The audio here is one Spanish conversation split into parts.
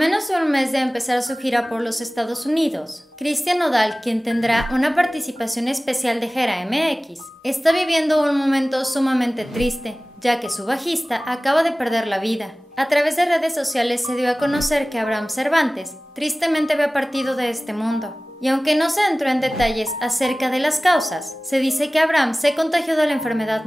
menos de un mes de empezar su gira por los Estados Unidos, Cristian Nodal, quien tendrá una participación especial de Gera MX, está viviendo un momento sumamente triste, ya que su bajista acaba de perder la vida. A través de redes sociales se dio a conocer que Abraham Cervantes tristemente había partido de este mundo. Y aunque no se entró en detalles acerca de las causas, se dice que Abraham se contagió de la enfermedad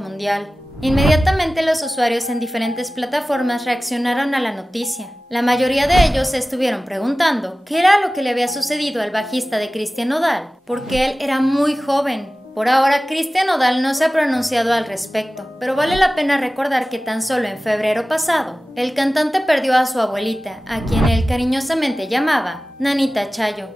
mundial, Inmediatamente los usuarios en diferentes plataformas reaccionaron a la noticia. La mayoría de ellos se estuvieron preguntando qué era lo que le había sucedido al bajista de Cristian Nodal, porque él era muy joven. Por ahora, Cristian Nodal no se ha pronunciado al respecto, pero vale la pena recordar que tan solo en febrero pasado, el cantante perdió a su abuelita, a quien él cariñosamente llamaba Nanita Chayo,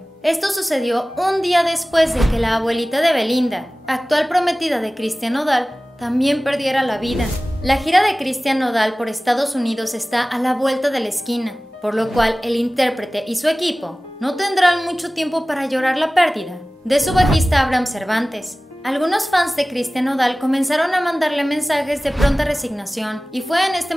esto sucedió un día después de que la abuelita de Belinda, actual prometida de Cristian Nodal, también perdiera la vida. La gira de Cristian Nodal por Estados Unidos está a la vuelta de la esquina, por lo cual el intérprete y su equipo no tendrán mucho tiempo para llorar la pérdida de su bajista Abraham Cervantes. Algunos fans de Cristian Nodal comenzaron a mandarle mensajes de pronta resignación y fue en este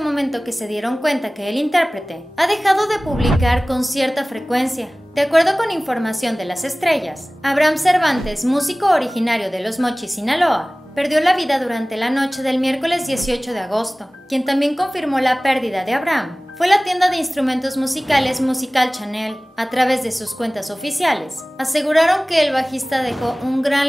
momento que se dieron cuenta que el intérprete ha dejado de publicar con cierta frecuencia. De acuerdo con información de las estrellas, Abraham Cervantes, músico originario de Los Mochis, Sinaloa, perdió la vida durante la noche del miércoles 18 de agosto. Quien también confirmó la pérdida de Abraham fue la tienda de instrumentos musicales Musical Chanel. A través de sus cuentas oficiales, aseguraron que el bajista dejó un gran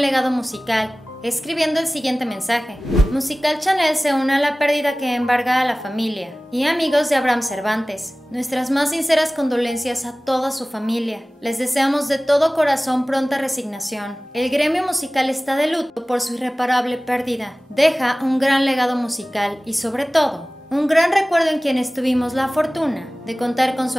legado musical escribiendo el siguiente mensaje. Musical Chanel se une a la pérdida que embarga a la familia y amigos de Abraham Cervantes. Nuestras más sinceras condolencias a toda su familia. Les deseamos de todo corazón pronta resignación. El gremio musical está de luto por su irreparable pérdida. Deja un gran legado musical y sobre todo, un gran recuerdo en quienes tuvimos la fortuna de contar con su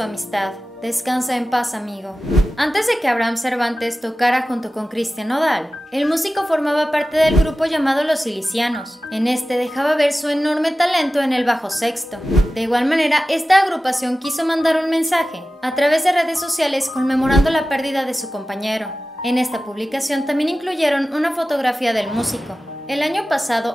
amistad. Descansa en paz, amigo. Antes de que Abraham Cervantes tocara junto con Cristian Nodal, el músico formaba parte del grupo llamado Los Silicianos. En este dejaba ver su enorme talento en el bajo sexto. De igual manera, esta agrupación quiso mandar un mensaje a través de redes sociales conmemorando la pérdida de su compañero. En esta publicación también incluyeron una fotografía del músico, el año pasado,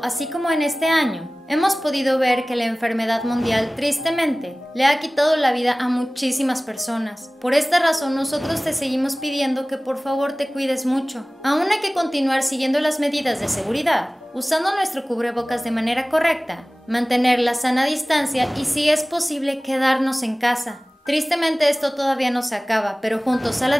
así como en este año, hemos podido ver que la enfermedad mundial tristemente le ha quitado la vida a muchísimas personas. Por esta razón nosotros te seguimos pidiendo que por favor te cuides mucho. Aún hay que continuar siguiendo las medidas de seguridad, usando nuestro cubrebocas de manera correcta, mantener la sana distancia y si es posible quedarnos en casa. Tristemente esto todavía no se acaba, pero juntos a la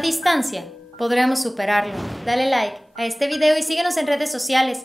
distancia podremos superarlo. Dale like a este video y síguenos en redes sociales.